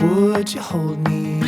Would you hold me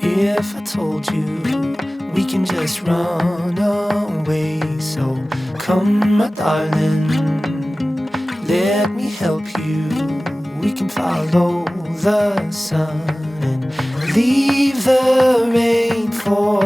if I told you we can just run away? So come, my darling, let me help you. We can follow the sun and leave the rain for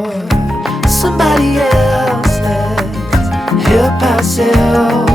somebody else. Let's help ourselves.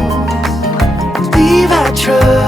Leave our troubles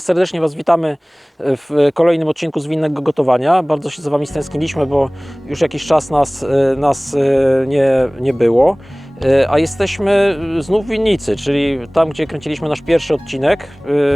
Serdecznie Was witamy w kolejnym odcinku z Winnego Gotowania. Bardzo się za Wami stęskniliśmy, bo już jakiś czas nas, e, nas e, nie, nie było. E, A jesteśmy znów w winnicy, czyli tam, gdzie kręciliśmy nasz pierwszy odcinek,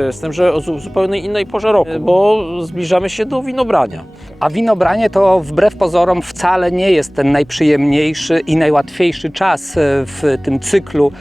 e, z tym, że o zu- zupełnie innej porze roku, bo zbliżamy się do winobrania. A winobranie to wbrew pozorom wcale nie jest ten najprzyjemniejszy i najłatwiejszy czas e, w tym cyklu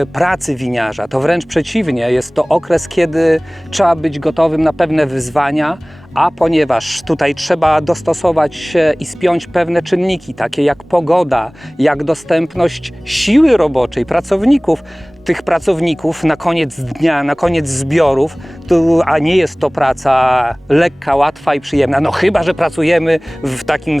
pracy winiarza. To wręcz przeciwnie, jest to okres, kiedy trzeba być gotowym na pewne wyzwania, a ponieważ tutaj trzeba dostosować się i spiąć pewne czynniki, takie jak pogoda, jak dostępność siły roboczej, pracowników, tych pracowników na koniec dnia, na koniec zbiorów, tu, a nie jest to praca lekka, łatwa i przyjemna. No chyba, że pracujemy w takim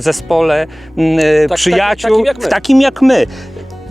zespole mm, tak- przyjaciół, takim takim jak my.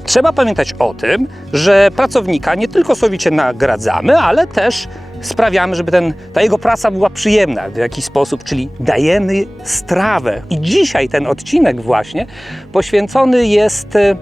Trzeba pamiętać o tym, że pracownika nie tylko sowicie nagradzamy, ale też sprawiamy, żeby ten, ta jego praca była przyjemna w jakiś sposób, czyli dajemy strawę. I dzisiaj ten odcinek właśnie poświęcony jest e,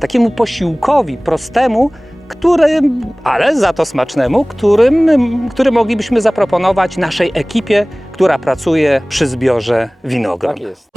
takiemu posiłkowi prostemu, którym, ale za to smacznemu, którym, który moglibyśmy zaproponować naszej ekipie, która pracuje przy zbiorze winogron. Tak jest.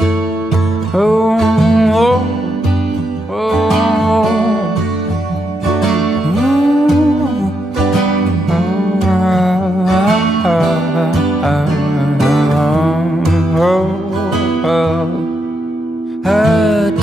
Oh,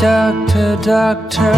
doctor, doctor,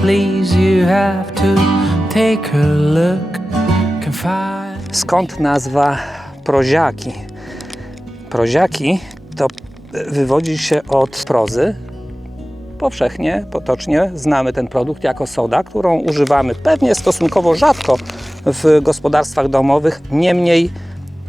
please, you have to take a look. Skąd nazwa proziaki? Proziaki to wywodzi się od prozy. Powszechnie, potocznie znamy ten produkt jako soda, którą używamy pewnie stosunkowo rzadko w gospodarstwach domowych. Niemniej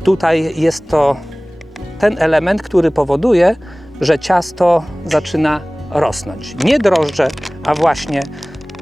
tutaj jest to ten element, który powoduje, że ciasto zaczyna rosnąć. Nie drożdże, a właśnie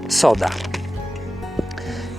soda.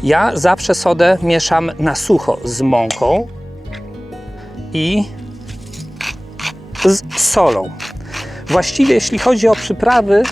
Ja zawsze sodę mieszam na sucho z mąką i z solą. Właściwie, jeśli chodzi o przyprawy,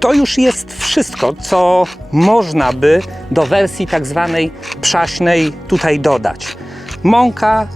to już jest wszystko, co można by do wersji tak zwanej przaśnej tutaj dodać. Mąka,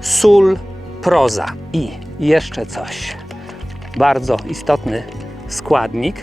sól, proza i jeszcze coś. Bardzo istotny składnik.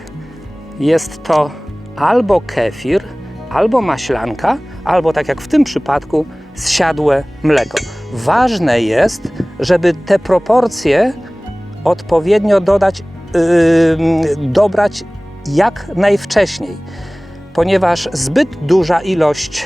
Jest to albo kefir, albo maślanka, albo tak jak w tym przypadku, zsiadłe mleko. Ważne jest, żeby te proporcje odpowiednio dodać, yy, dobrać jak najwcześniej, ponieważ zbyt duża ilość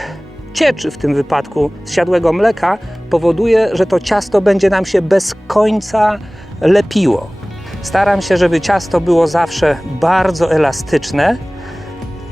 cieczy, w tym wypadku zsiadłego mleka, powoduje, że to ciasto będzie nam się bez końca lepiło. Staram się, żeby ciasto było zawsze bardzo elastyczne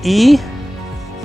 i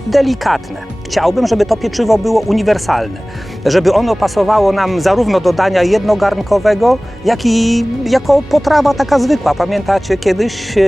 delikatne. Chciałbym, żeby to pieczywo było uniwersalne, żeby ono pasowało nam zarówno do dania jednogarnkowego, jak i jako potrawa taka zwykła. Pamiętacie kiedyś, e,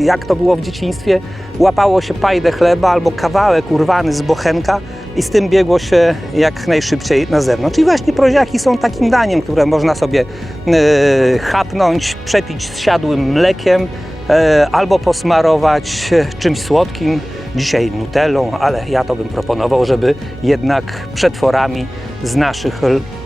jak to było w dzieciństwie? Łapało się pajdę chleba albo kawałek urwany z bochenka i z tym biegło się jak najszybciej na zewnątrz. I właśnie proziaki są takim daniem, które można sobie e, chapnąć, przepić z siadłym mlekiem, e, albo posmarować e, czymś słodkim, dzisiaj nutellą, ale ja to bym proponował, żeby jednak przetworami z naszych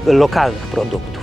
lokalnych produktów.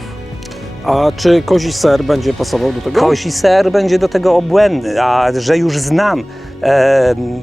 A czy kozi ser będzie pasował do tego? Kozi ser będzie do tego obłędny, a że już znam em,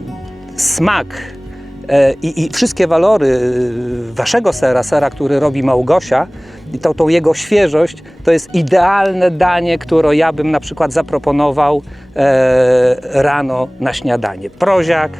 smak e, i, i wszystkie walory y, waszego sera, sera, który robi Małgosia, i tą, tą jego świeżość, to jest idealne danie, które ja bym na przykład zaproponował e, rano na śniadanie. Proziak,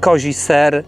kozi ser,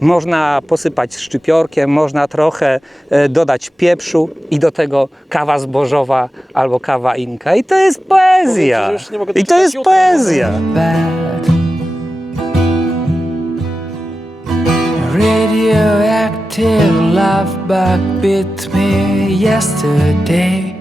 można posypać szczypiorkiem, można trochę e, dodać pieprzu i do tego kawa zbożowa albo kawa inka. I to jest poezja! I to jest poezja! Radioactive love bug bit me yesterday.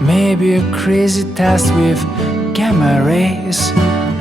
Maybe a crazy test with gamma rays,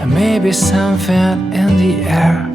maybe something in the air.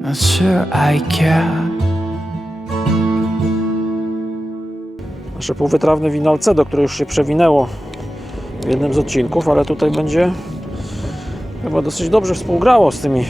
Not sure I care. Nasze półwytrawne wino Alcedo, które już się przewinęło w jednym z odcinków, ale tutaj będzie chyba dosyć dobrze współgrało z tymi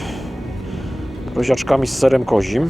proziaczkami z serem kozim.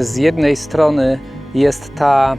Z jednej strony jest ta,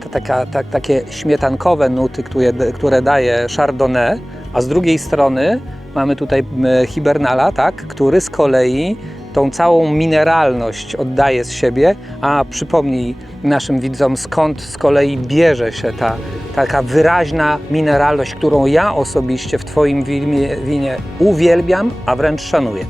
ta, taka, ta, takie śmietankowe nuty, które, które daje Chardonnay, a z drugiej strony mamy tutaj Hibernala, tak, który z kolei tą całą mineralność oddaje z siebie, a przypomnij naszym widzom, skąd z kolei bierze się ta taka wyraźna mineralność, którą ja osobiście w Twoim winie, winie uwielbiam, a wręcz szanuję.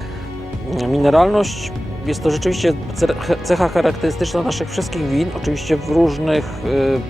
Mineralność jest to rzeczywiście ce- cecha charakterystyczna naszych wszystkich win, oczywiście w różnych, y, y,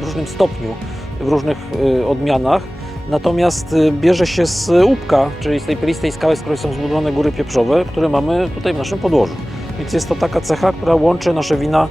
w różnym stopniu, w różnych y, odmianach. Natomiast bierze się z łupka, czyli z tej pelistej skały, z której są zbudowane góry pieprzowe, które mamy tutaj w naszym podłożu. Więc jest to taka cecha, która łączy nasze wina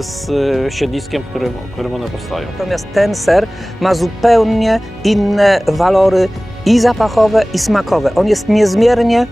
z siedliskiem, którym, którym one powstają. Natomiast ten ser ma zupełnie inne walory i zapachowe, i smakowe. On jest niezmiernie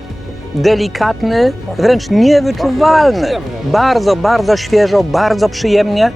delikatny, wręcz niewyczuwalny. Bardzo. Bardzo, świeżo, bardzo przyjemnie.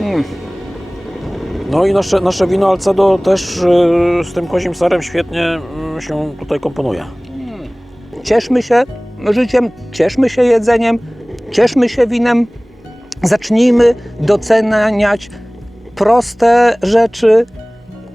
Mm. No i nasze, nasze wino Alcedo też y, z tym kozim serem świetnie y, się tutaj komponuje. Cieszmy się życiem, cieszmy się jedzeniem, cieszmy się winem. Zacznijmy doceniać proste rzeczy,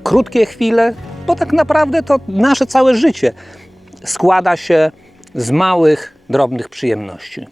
krótkie chwile, bo tak naprawdę to nasze całe życie składa się z małych, drobnych przyjemności.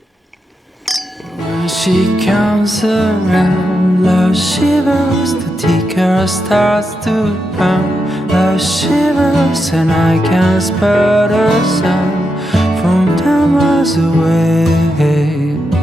When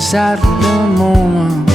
At the moment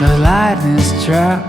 The lightning struck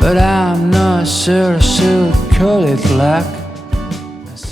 But I'm not sure I should call it luck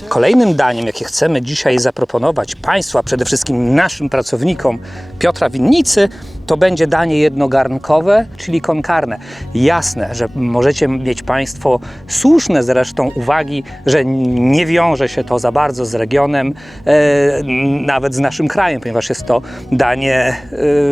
Kolejnym daniem, jakie chcemy dzisiaj zaproponować Państwu, a przede wszystkim naszym pracownikom Piotra Winnicy, to będzie danie jednogarnkowe, czyli konkarne. Jasne, że możecie mieć Państwo słuszne zresztą uwagi, że nie wiąże się to za bardzo z regionem, e, nawet z naszym krajem, ponieważ jest to danie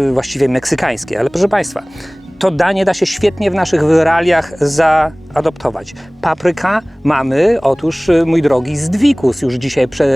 e, właściwie meksykańskie. Ale proszę Państwa, to danie da się świetnie w naszych realiach zaadoptować. Papryka mamy, otóż y, mój drogi, z Dwikus, już dzisiaj prze,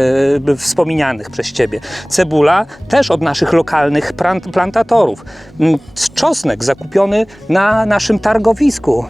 wspomnianych przez Ciebie. Cebula też od naszych lokalnych plantatorów. Mm, Czosnek zakupiony na naszym targowisku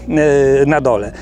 y, na dole.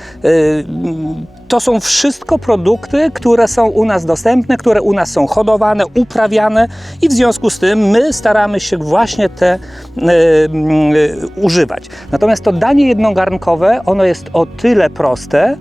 Y, to są wszystko produkty, które są u nas dostępne, które u nas są hodowane, uprawiane i w związku z tym my staramy się właśnie te mm, e, używać. Natomiast to danie jednogarnkowe, ono jest o tyle proste,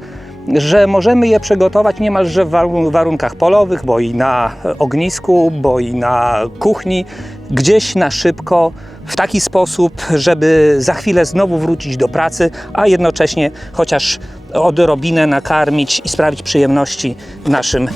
że możemy je przygotować niemalże w warun- warunkach polowych, bo i na ognisku, bo i na kuchni, gdzieś na szybko, w taki sposób, żeby za chwilę znowu wrócić do pracy, a jednocześnie chociaż odrobinę nakarmić i sprawić przyjemności naszym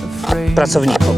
pracownikom.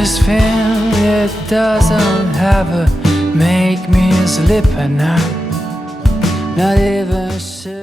This feeling it doesn't have a make me sure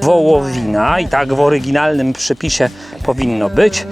Wołowina i tak w oryginalnym przepisie powinno być.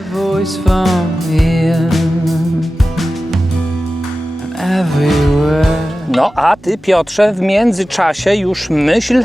No a ty, Piotrze, w międzyczasie już myśl,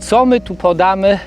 co my tu podamy.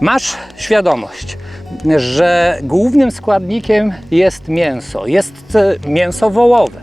Masz świadomość, że głównym składnikiem jest mięso, jest mięso wołowe,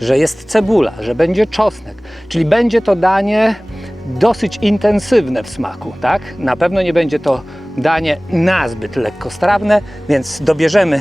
że jest cebula, że będzie czosnek, czyli będzie to danie dosyć intensywne w smaku, tak? Na pewno nie będzie to danie nazbyt lekkostrawne, więc dobierzemy,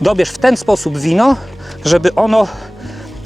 dobierz w ten sposób wino, żeby ono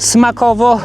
smakowo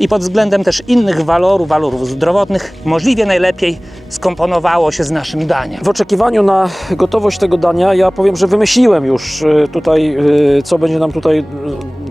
i pod względem też innych walorów, walorów zdrowotnych, możliwie najlepiej skomponowało się z naszym daniem. W oczekiwaniu na gotowość tego dania, ja powiem, że wymyśliłem już y, tutaj, y, co będzie nam tutaj y,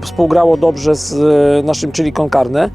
współgrało dobrze z naszym chili con carne.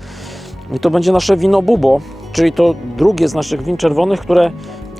I to będzie nasze wino bubo, czyli to drugie z naszych win czerwonych, które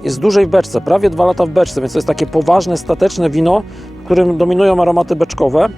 jest dłużej w beczce, prawie dwa lata w beczce, więc to jest takie poważne, stateczne wino, w którym dominują aromaty beczkowe.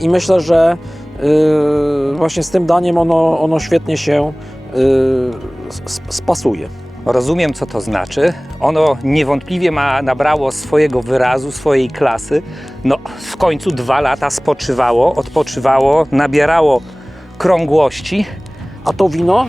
I myślę, że właśnie z tym daniem ono, ono świetnie się y, sp- spasuje. Rozumiem, co to znaczy. Ono niewątpliwie ma, nabrało swojego wyrazu, swojej klasy. No, w końcu dwa lata spoczywało, odpoczywało, nabierało krągłości. A to wino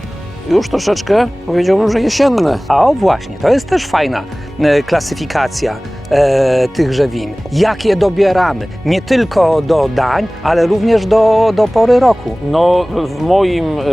już troszeczkę powiedziałbym, że jesienne. A o właśnie, to jest też fajna e, klasyfikacja e, tychże win. Jak je dobieramy? Nie tylko do dań, ale również do, do pory roku. No w moim e,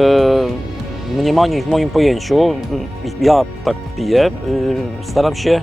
mniemaniu i w moim pojęciu, ja tak piję, e, staram się e,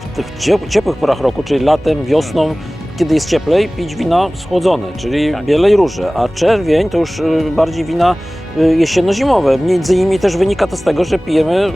w tych cie- ciepłych porach roku, czyli latem, wiosną, kiedy jest cieplej, pić wina schłodzone, czyli biele i róże, a czerwień to już bardziej wina jesienno-zimowe. Między innymi też wynika to z tego, że pijemy e,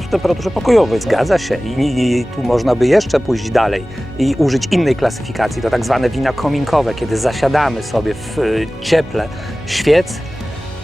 w- temperaturze pokojowej. Zgadza się. I, i, I tu można by jeszcze pójść dalej i użyć innej klasyfikacji. To tak zwane wina kominkowe, kiedy zasiadamy sobie w y, cieple świec.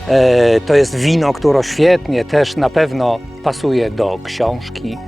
E, to jest wino, które świetnie też na pewno pasuje do książki,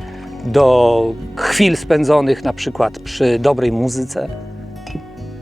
do chwil spędzonych na przykład przy dobrej muzyce.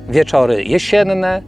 Wieczory jesienne,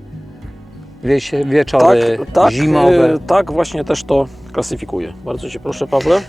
wiesie, wieczory zimowe. e, tak właśnie też to klasyfikuję. Bardzo Cię proszę, Pawle.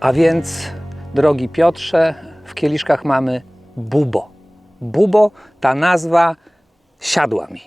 A więc, drogi Piotrze, w kieliszkach mamy bubo. Bubo, ta nazwa siadła mi.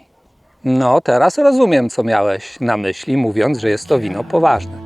No, teraz rozumiem, co miałeś na myśli, mówiąc, że jest to wino poważne.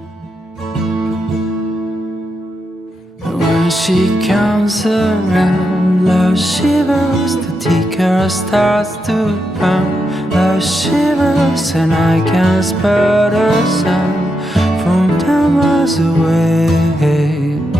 She comes around, love shivers, the ticker starts to pound. Love shivers, and I can spell the sound from ten miles away.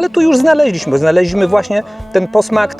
Ale tu już znaleźliśmy, znaleźliśmy właśnie ten posmak,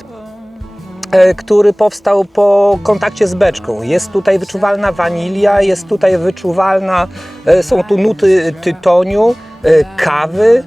e, który powstał po kontakcie z beczką. Jest tutaj wyczuwalna wanilia, jest tutaj wyczuwalna, e, są tu nuty tytoniu, e, kawy,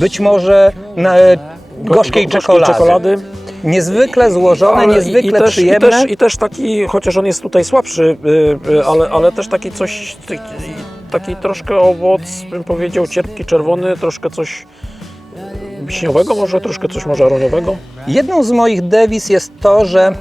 być może gorzkiej Go- czekolady. czekolady. Niezwykle złożone, Ale niezwykle i, też, przyjemne. I też, I też taki, chociaż on jest tutaj słabszy, ale, ale też taki coś, taki troszkę owoc, bym powiedział, cierpki, czerwony, troszkę coś wiśniowego może, troszkę coś może aroniowego. Jedną z moich dewiz jest to, że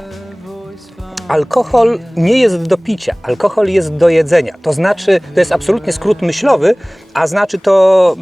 alkohol nie jest do picia, alkohol jest do jedzenia. To znaczy, to jest absolutnie skrót myślowy, a znaczy to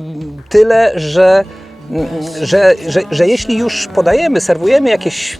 tyle, że, że, że, że jeśli już podajemy, serwujemy jakieś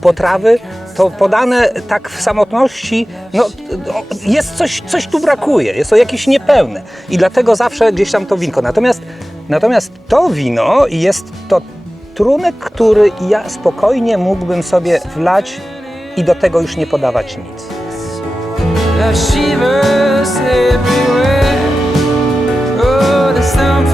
potrawy, to podane tak w samotności, no jest coś, coś tu brakuje, jest to jakieś niepełne i dlatego zawsze gdzieś tam to winko. Natomiast, natomiast to wino jest to trunek, który ja spokojnie mógłbym sobie wlać i do tego już nie podawać nic.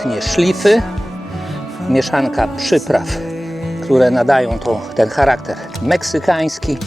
Ostatnie szlify, mieszanka przypraw, które nadają to, ten charakter meksykański,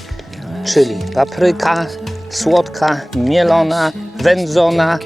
czyli papryka, słodka, mielona, wędzona,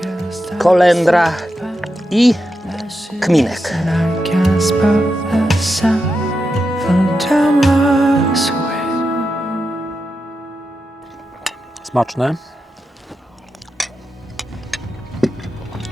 kolendra i kminek. Smaczne.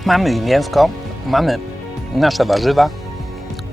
Mamy i mięsko, mamy nasze warzywa,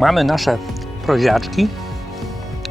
mamy nasze proziaczki,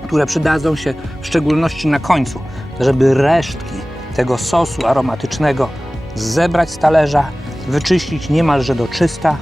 które przydadzą się w szczególności na końcu, żeby resztki tego sosu aromatycznego zebrać z talerza, wyczyścić niemalże do czysta.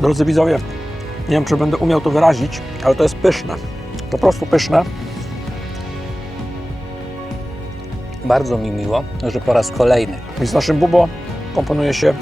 Drodzy widzowie, nie wiem, czy będę umiał to wyrazić, ale to jest pyszne. Po prostu pyszne. Bardzo mi miło, że po raz kolejny I z naszym bubo komponuje się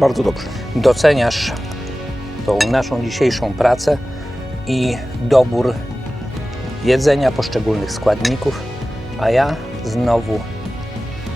bardzo dobrze. doceniasz tą naszą dzisiejszą pracę i dobór jedzenia poszczególnych składników, a ja znowu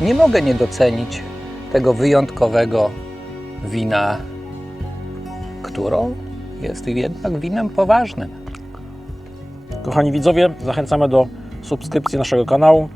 nie mogę nie docenić tego wyjątkowego wina, którą jest jednak winem poważnym. Kochani widzowie, zachęcamy do subskrypcji naszego kanału.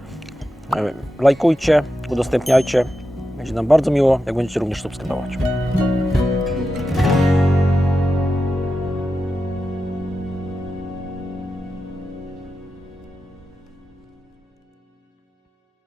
E, Lajkujcie, udostępniajcie. Będzie nam bardzo miło, jak będziecie również subskrybować.